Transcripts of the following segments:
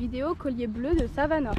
vidéo collier bleu de Savannah.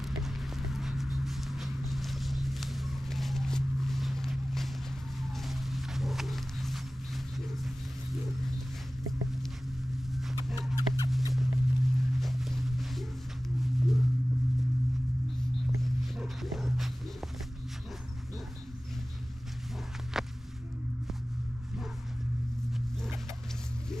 Thank